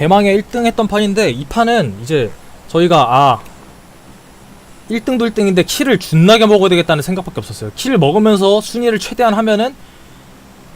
대망의 1등 했던 판인데 이 판은 이제 저희가 아 1등도 1등인데 킬을 준나게 먹어야 되겠다는 생각밖에 없었어요. 킬을 먹으면서 순위를 최대한 하면은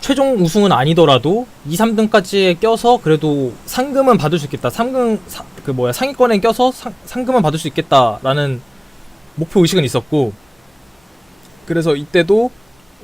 최종 우승은 아니더라도 2, 3등까지에 껴서 그래도 상금은 받을 수 있겠다. 상금 사, 그 뭐야 상위권에 껴서 상, 상금은 받을 수 있겠다라는 목표 의식은 있었고 그래서 이때도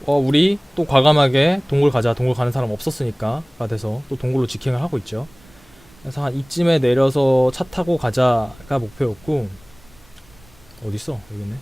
어, 우리 또 과감하게 동굴 가자 동굴 가는 사람 없었으니까 가 돼서 또 동굴로 직행을 하고 있죠 그래서 한 이쯤에 내려서 차 타고 가자가 목표였고 어딨어 여기 있네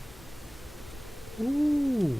오.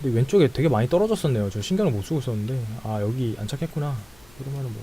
근데 왼쪽에 되게 많이 떨어졌었네요. 저 신경을 못 쓰고 있었는데 아 여기 안착했구나. 그러면은 뭐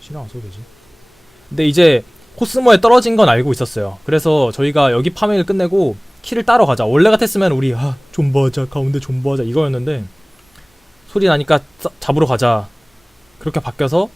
신경 안 써도 되지. 근데 이제 코스모에 떨어진 건 알고 있었어요. 그래서 저희가 여기 파밍을 끝내고 키를 따러 가자. 원래 같았으면 우리 아 존버하자 가운데 존버하자 이거였는데 소리 나니까 자- 잡으러 가자. 그렇게 바뀌어서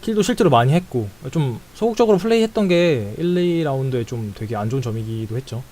킬도 실제로 많이 했고 좀 소극적으로 플레이했던 게 1, 2라운드에 좀 되게 안 좋은 점이기도 했죠.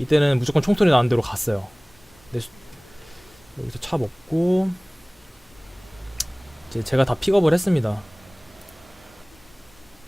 이때는 무조건 총소리 나는 대로 갔어요. 근데 수- 여기서 차 먹고 이제 제가 다 픽업을 했습니다.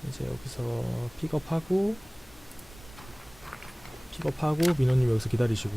이제 여기서 픽업하고 픽업하고 민호님 여기서 기다리시고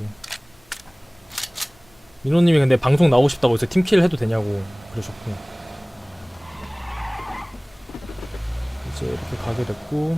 민호님이 근데 방송 나오고 싶다고 해서 팀킬 해도 되냐고 그러셨고 이제 이렇게 가게 됐고.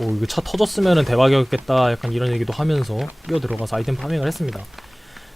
오 이거 차 터졌으면은 대박이었겠다. 약간 이런 얘기도 하면서 뛰어 들어가서 아이템 파밍을 했습니다.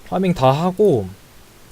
파밍 다 하고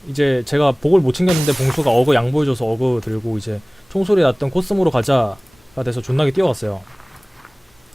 이제 제가 복을 못 챙겼는데 봉수가 어그 양보해줘서 어그 들고 이제 총소리 났던 코스모로 가자가 돼서 존나게 뛰어갔어요.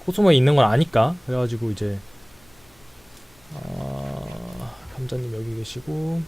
코스모에 있는 건 아니까. 그래가지고 이제 아, 감자님 여기 계시고.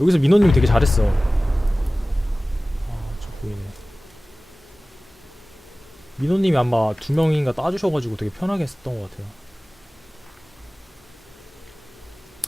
여기서 민호님이 되게 잘했어 보이네 민호님이 아마 두 명인가 따주셔가지고 되게 편하게 했었던 것 같아요.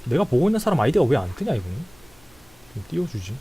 내가 보고 있는 사람 아이디가 왜 안 뜨냐 이거는 좀 띄워주지.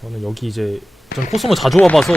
저는 여기 이제 전 코스모 자주 와봐서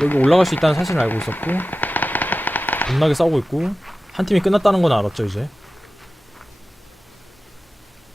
여기 올라갈 수 있다는 사실을 알고 있었고 겁나게 싸우고 있고 한 팀이 끝났다는 건 알았죠 이제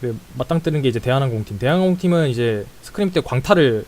네, 맞땅 뜨는 게 이제 대한항공팀. 대한항공팀은 이제 스크림 때 광탈을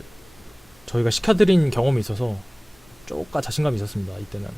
저희가 시켜드린 경험이 있어서 쪼까 자신감이 있었습니다 이때는.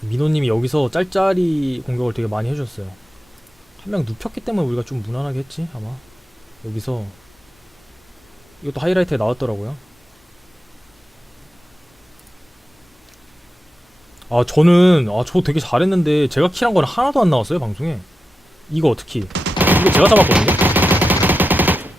민호님이 여기서 짤짤이 공격을 되게 많이 해줬어요. 한 명 눕혔기 때문에 우리가 좀 무난하게 했지 아마. 여기서 이것도 하이라이트에 나왔더라고요. 아 저는 아 저 되게 잘했는데 제가 킬한 건 하나도 안 나왔어요 방송에. 이거 어떻게? 이거 제가 잡았거든요.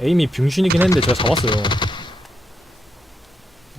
에임이 병신이긴 했는데 제가 잡았어요.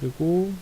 그리고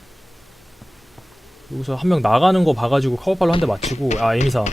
여기서 한 명 나가는 거 봐가지고 카우팔로 한 대 맞추고 아 에미사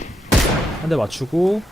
한 대 맞추고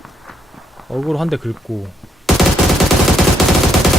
어그로 한 대 긁고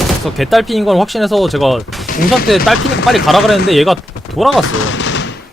그래서 개딸피인 건 확신해서 제가 공선 때 딸피니까 빨리 가라 그랬는데 얘가 돌아갔어요.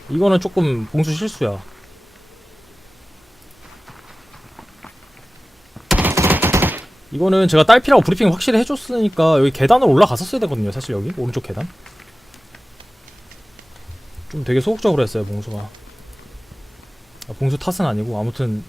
이거는 조금 봉수 실수야. 이거는 제가 딸피라고 브리핑 확실히 해줬으니까 여기 계단으로 올라갔었어야 되거든요. 사실 여기 오른쪽 계단. 좀 되게 소극적으로 했어요 봉수가. 아, 봉수 탓은 아니고 아무튼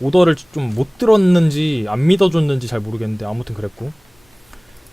오더를 좀 못 들었는지 안 믿어줬는지 잘 모르겠는데 아무튼 그랬고.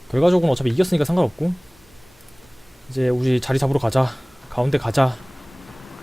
결과적으로는 어차피 이겼으니까 상관없고 이제 우리 자리 잡으러 가자 가운데 가자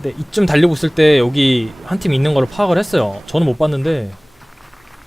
근데 이쯤 달리고 있을 때 여기 한 팀 있는 거를 파악을 했어요 저는 못 봤는데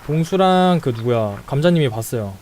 봉수랑 그 누구야? 감자님이 봤어요.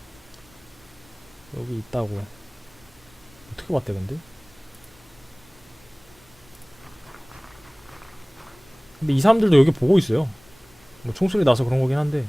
여기 있다고. 어떻게 봤대 근데? 근데 이 사람들도 여기 보고 있어요. 뭐 총소리 나서 그런 거긴 한데.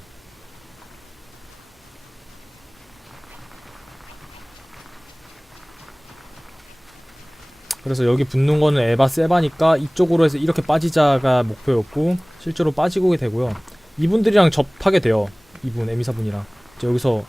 그래서 여기 붙는 거는 에바 세바니까 이쪽으로 해서 이렇게 빠지자가 목표였고 실제로 빠지고 되고요. 이분들이랑 접하게 돼요. 이분 에미사분이랑 이제 여기서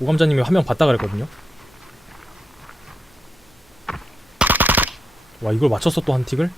오감자님이 한 명 봤다 그랬거든요. 와 이걸 맞췄어 또 한 틱을?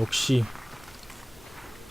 역시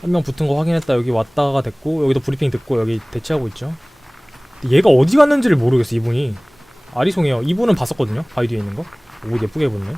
한 명 붙은 거 확인했다 여기 왔다가 됐고 여기도 브리핑 듣고 여기 대치하고 있죠. 얘가 어디 갔는지를 모르겠어 이분이 아리송해요. 이분은 봤었거든요. 바위 뒤에 있는 거. 오 예쁘게 입었네.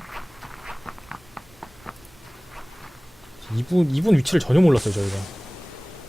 이분 이분 위치를 전혀 몰랐어요 저희가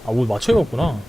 아, 옷 맞춰 입었구나.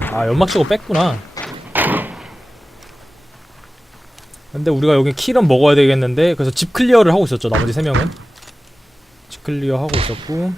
아, 연막 치고 뺐구나. 근데 우리가 여기 킬은 먹어야 되겠는데 그래서 집 클리어를 하고 있었죠, 나머지 세명은. 집 클리어 하고 있었고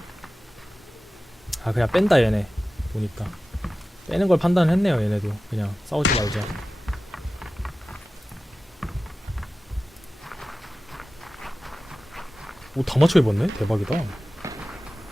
아, 그냥 뺀다, 얘네. 보니까. 빼는 걸 판단했네요, 얘네도. 그냥 싸우지 말자. 오, 다 맞춰 입었네? 대박이다.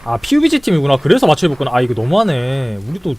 아 PUBG 팀이구나. 그래서 맞춰 입었구나. 아 이거 너무하네. 우리도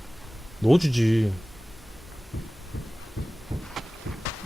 넣어주지.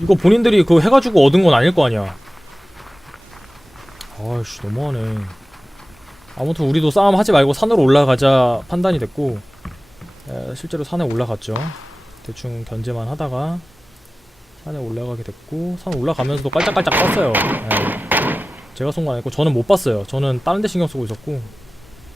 이거 본인들이 그거 해가지고 얻은 건 아닐 거 아니야. 아이씨 너무하네. 아무튼 우리도 싸움 하지 말고 산으로 올라가자 판단이 됐고 에, 실제로 산에 올라갔죠. 대충 견제만 하다가 산에 올라가게 됐고 산 올라가면서도 깔짝깔짝 떴어요. 예. 제가 쏜건 아니고 저는 못 봤어요. 저는 다른 데 신경 쓰고 있었고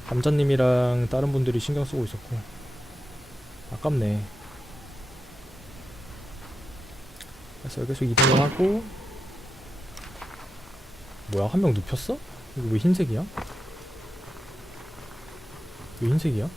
감자님이랑 다른 분들이 신경 쓰고 있었고 아깝네 그래서 여기서 이동을 하고 뭐야 한 명 눕혔어? 이거 왜 흰색이야? 왜 흰색이야?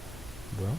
뭐야?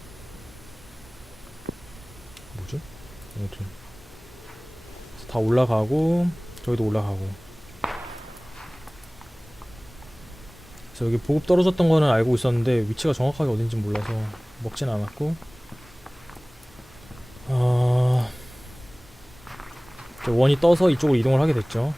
뭐지? 아무튼 다 올라가고 저기도 올라가고 그래서 여기 보급 떨어졌던 거는 알고 있었는데 위치가 정확하게 어딘지 몰라서 먹진 않았고. 어... 원이 떠서 이쪽으로 이동을 하게 됐죠.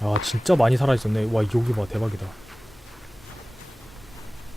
아 진짜 많이 살아있었네. 와 여기 봐 대박이다.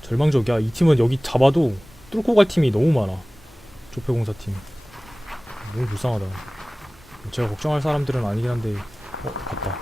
절망적이야. 이 팀은 여기 잡아도 뚫고 갈 팀이 너무 많아. 조폐공사 팀. 너무 불쌍하다 제가 걱정할 사람들은 아니긴 한데 어 갔다.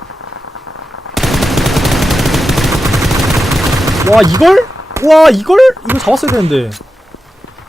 와 이걸? 와 이걸? 이거 잡았어야 되는데.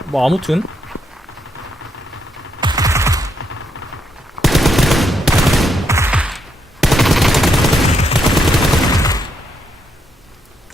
뭐 아무튼.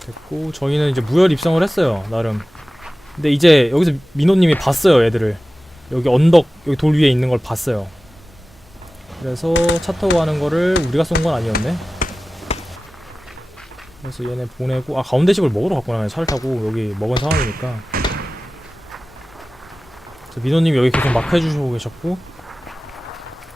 됐고 저희는 이제 무혈 입성을 했어요 나름. 근데 이제 여기서 민호님이 봤어요 애들을. 여기 언덕 여기 돌 위에 있는 걸 봤어요 그래서 차 타고 가는 거를 우리가 쏜 건 아니었네. 그래서 얘네 보내고 아 가운데 집을 먹으러 갔구나. 차를 타고 여기 먹은 상황이니까. 민호님이 여기 계속 마크 해주시고 계셨고.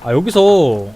아 여기서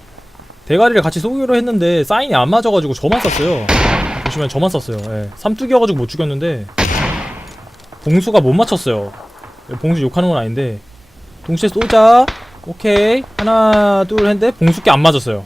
대가리를 같이 쏘기로 했는데 사인이 안 맞아가지고 저만 쐈어요. 보시면 저만 쐈어요. 예. 삼뚝이어가지고 못 죽였는데 봉수가 못 맞췄어요. 봉수 욕하는 건 아닌데. 동시에 쏘자 오케이. 하나 둘 했는데 봉수께 안 맞았어요.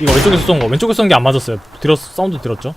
이거 왼쪽에서 쏜거 왼쪽에서 쏜 게 안 맞았어요. 들었 사운드 들었죠?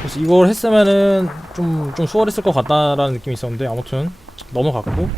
그래서 이걸 했으면은 좀, 좀 수월했을 것 같다라는 느낌이 있었는데 아무튼 넘어갔고.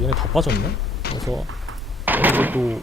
얘네 다 빠졌네? 그래서 이제 또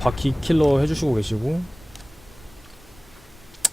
바퀴 킬러 해주시고 계시고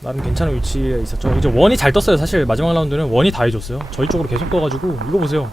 나름 괜찮은 위치에 있었죠. 이제 원이 잘 떴어요. 사실 마지막 라운드는 원이 다 해줬어요. 저희 쪽으로 계속 떠가지고 이거 보세요.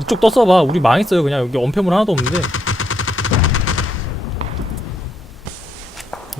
이쪽 떴어봐. 우리 망했어요. 그냥 여기 언패물 하나도 없는데.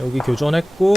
여기 교전했고.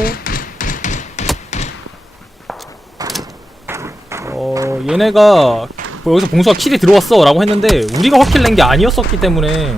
어 얘네가 뭐 여기서 봉수가 킬이 들어왔어 라고 했는데 우리가 확킬 낸 게 아니었었기 때문에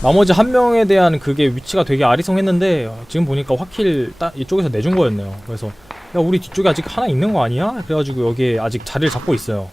나머지 한 명에 대한 그게 위치가 되게 아리송했는데 어, 지금 보니까 확킬 딱 이쪽에서 내준 거였네요. 그래서 야 우리 뒤쪽에 아직 하나 있는 거 아니야? 그래가지고 여기에 아직 자리를 잡고 있어요.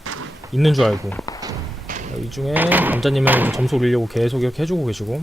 있는 줄 알고. 어, 이 중에 감자님은 이제 점수 올리려고 계속 이렇게 해주고 계시고.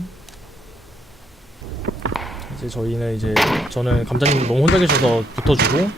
이제 저희는 이제 저는 감자님 너무 혼자 계셔서 붙어주고.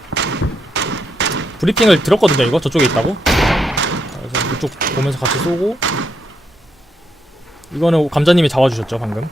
브리핑을 들었거든요 이거? 저쪽에 있다고? 그래서 그쪽 보면서 같이 쏘고 이거는 감자님이 잡아주셨죠 방금.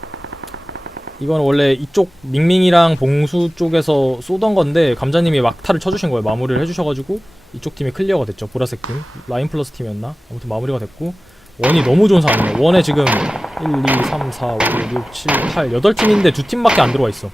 이거는 원래 이쪽 밍밍이랑 봉수 쪽에서 쏘던 건데 감자님이 막타를 쳐주신 거예요. 마무리를 해주셔가지고 이쪽 팀이 클리어가 됐죠. 보라색 팀 라인 플러스 팀이었나? 아무튼 마무리가 됐고 원이 너무 좋은 상황이에요. 원에 지금 1, 2, 3, 4, 5, 6, 7, 8 8팀인데 두 팀밖에 안 들어와 있어.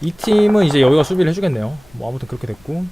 이 팀은 이제 여기가 수비를 해주겠네요. 뭐 아무튼 그렇게 됐고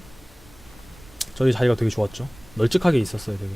저희 자리가 되게 좋았죠. 널찍하게 있었어요 되게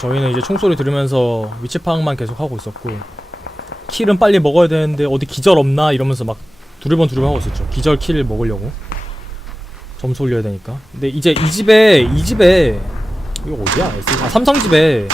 저희는 이제 총소리 들으면서 위치 파악만 계속 하고 있었고 킬은 빨리 먹어야 되는데 어디 기절 없나 이러면서 막 두리번 두리번 하고 있었죠 기절 킬을 먹으려고 점수 올려야 되니까 근데 이제 이 집에 이 집에 이거 어디야? 아 삼성집에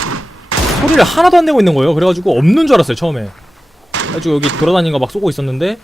소리를 하나도 안 내고 있는 거예요. 그래가지고 없는 줄 알았어요 처음에. 그래가지고 여기 돌아다니는 거 막 쏘고 있었는데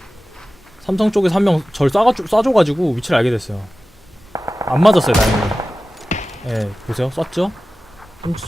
삼성 쪽에서 한 명 절 쏴줘가지고 위치를 알게 됐어요. 안 맞았어요 다행히. 예 보세요 쐈죠?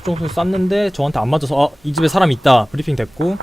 쪽에서 쐈는데 저한테 안 맞아서 아, 이 집에 사람 있다. 브리핑 됐고.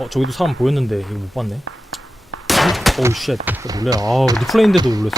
어 저기도 사람 보였는데 이거 못 봤네. 오우 쉣. 놀래. 아 리플레이인데도 놀랬어.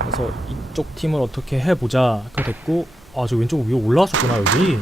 그래서 이쪽 팀을 어떻게 해보자. 그 됐고. 아 저 왼쪽 위에 올라왔었구나 여기.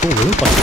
저거 왜 못 봤지?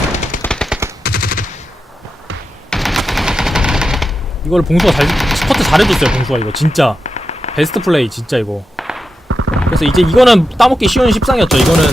이걸 봉수가 잘 스커트 잘해줬어요 봉수가 이거. 진짜. 베스트 플레이 진짜 이거 그래서 이제 이거는 따먹기 쉬운 십상이었죠. 이거는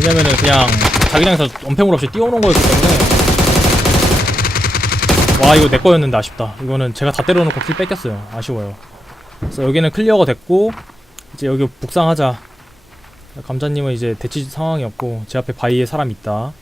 왜냐면은 그냥 자기장에서 언패물 없이 띄워놓은 거였기 때문에. 와 이거 내 거였는데 아쉽다. 이거는 제가 다 때려놓고 킬 뺏겼어요. 아쉬워요. 그래서 여기는 클리어가 됐고 이제 여기 북상하자. 감자님은 이제 대치 상황이었고 제 앞에 바위에 사람 있다.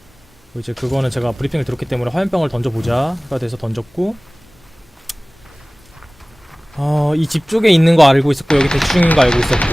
이제 그거는 제가 브리핑을 들었기 때문에 화염병을 던져보자가 돼서 던졌고 어, 이 집 쪽에 있는 거 알고 있었고 여기 대치 중인 거 알고 있었고.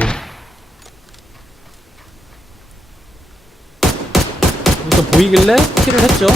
여기서 보이길래 킬을 했죠.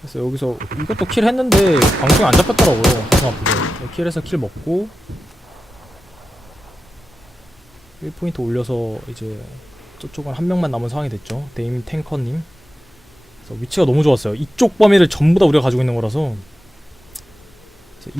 그래서 여기서 이것도 킬 했는데 방송에 안 잡혔더라고요. 가슴 아프게 킬해서 킬 먹고 1포인트 올려서 이제 저쪽은 한 명만 남은 상황이 됐죠. 데임 탱커님. 그래서 위치가 너무 좋았어요. 이쪽 범위를 전부 다 우리가 가지고 있는 거라서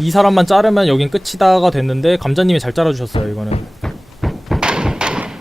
이 사람만 자르면 여긴 끝이다가 됐는데 감자님이 잘 자르주셨어요 이거는.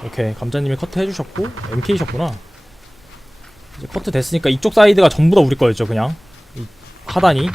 오케이. 감자님이 커트 해주셨고 MK셨구나. 이제 커트 됐으니까 이쪽 사이드가 전부 다 우리 거였죠 그냥. 이 하단이.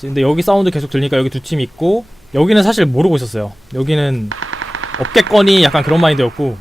근데 여기 사운드 계속 들리니까 여기 두팀 있고 여기는 사실 모르고 있었어요. 여기는 없겠거니 약간 그런 마인드였고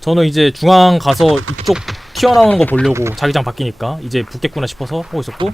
저는 이제 중앙 가서 이쪽 튀어나오는 거 보려고 자기장 바뀌니까 이제 붙겠구나 싶어서 하고 있었고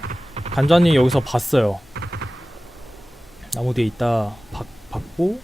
간자님 여기서 봤어요 나무 뒤에 있다 봤, 봤고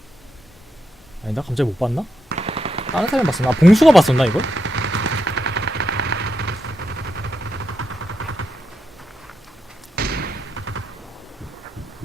아니다 갑자기 못 봤나? 다른 사람이 봤었나? 아, 봉수가 봤었나 이걸?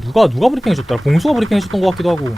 누가 누가 브리핑 해줬더라? 봉수가 브리핑 해줬던 것 같기도 하고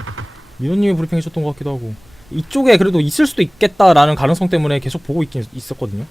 민호님이 브리핑 해줬던 것 같기도 하고 이쪽에 그래도 있을 수도 있겠다라는 가능성 때문에 계속 보고 있긴 있었거든요.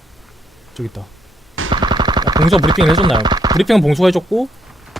저기 있다. 야, 봉수가 브리핑을 해줬나요? 브리핑은 봉수가 해줬고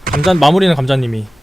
감자 마무리는 감자님이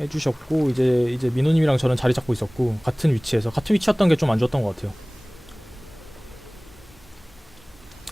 해주셨고 이제 이제 민호님이랑 저는 자리 잡고 있었고 같은 위치에서 같은 위치였던 게 좀 안 좋았던 것 같아요.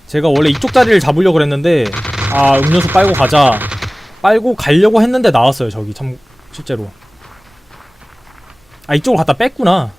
제가 원래 이쪽 자리를 잡으려고 그랬는데 아 음료수 빨고 가자. 빨고 가려고 했는데 나왔어요 저기 참 실제로. 아 이쪽으로 갖다 뺐구나.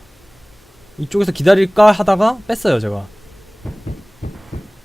이쪽에서 기다릴까 하다가 뺐어요 제가.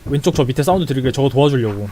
왼쪽 저 밑에 사운드 들리길래 저거 도와주려고.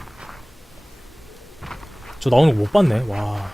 저 나오는 거 못 봤네. 와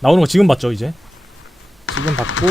나오는 거 지금 봤죠 이제 지금 봤고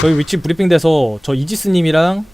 저희 위치 브리핑 돼서 저 이지스님이랑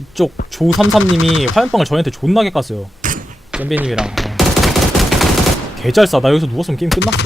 이쪽 조삼삼님이 화염방을 저희한테 존나게 깠어요 잼베님이랑 어. 개잘 싸. 나 여기서 누웠으면 게임 끝났어.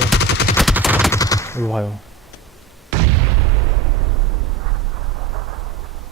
여기 봐요.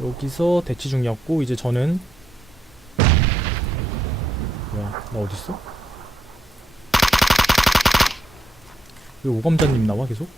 여기서 대치 중이었고 이제 저는 뭐야? 나 어디 있어? 왜 오감자님 나와 계속?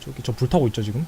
저기 저 불타고 있죠 지금?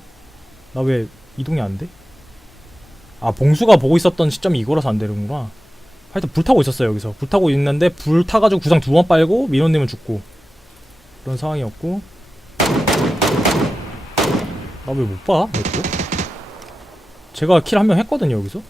나 왜 이동이 안 돼? 아 봉수가 보고 있었던 시점이 이거라서 안 되는구나. 하여튼 불타고 있었어요 여기서 불타고 있는데 불타가지고 구상 두 번 빨고 민호님은 죽고 그런 상황이었고 나 왜 못 봐? 내거 제가 킬 한 명 했거든요 여기서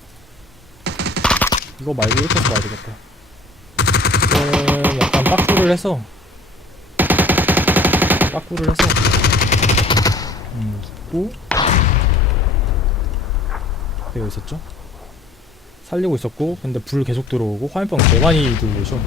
이거 말고 이렇게 봐야 되겠다 지금 약간 빡구를 해서 빡구를 해서. 음 죽고. 되어 있었죠? 살리고 있었고 근데 불 계속 들어오고 화염병 개 많이 들어오죠?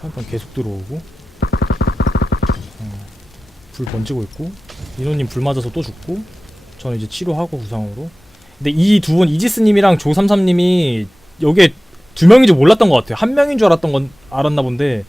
화염병 계속 들어오고. 어, 불 번지고 있고. 민호님 불 맞아서 또 죽고. 저는 이제 치료하고 부상으로. 근데 이 두 분 이지스님이랑 조삼삼님이 여기에 두 명인지 몰랐던 것 같아요. 한 명인 줄 알았던 건 알았나 본데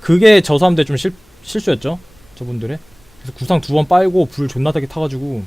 그게 저 사람들 좀 실, 실수였죠 저분들의. 그래서 구상 두 번 빨고 불 존나 되게 타가지고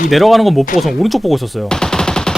이 내려가는 건 못 보고 전 오른쪽 보고 있었어요.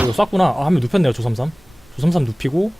이거 쐈구나. 아, 한 명 눕혔네요, 조삼삼. 조삼삼 눕히고,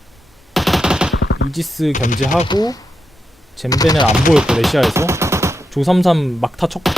이지스 견제하고, 잼베는 안 보였고 내시아에서. 조삼삼 막타 쳤고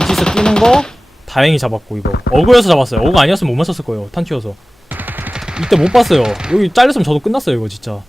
일지스 뛰는 거 다행히 잡았고 이거. 어그여서 잡았어요. 어그 아니었으면 못 맞췄을 거예요 탄 튀어서. 이때 못 봤어요. 여기 잘렸으면 저도 끝났어요 이거 진짜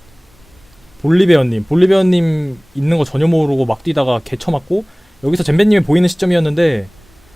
볼리베어님. 볼리베어님 있는 거 전혀 모르고 막 뛰다가 개 쳐맞고 여기서 잼베님이 보이는 시점이었는데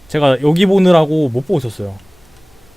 제가 여기 보느라고 못 보고 있었어요.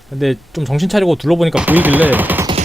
근데 좀 정신 차리고 둘러보니까 보이길래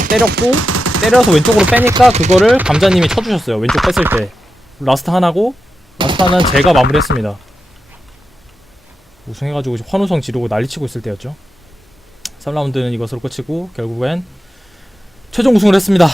때렸고 때려서 왼쪽으로 빼니까 그거를 감자님이 쳐주셨어요. 왼쪽 뺐을 때. 라스트 하나고 라스트 하나는 제가 마무리했습니다. 우승해가지고 환호성 지르고 난리치고 있을 때였죠. 3라운드는 이것으로 끝이고 결국엔 최종 우승을 했습니다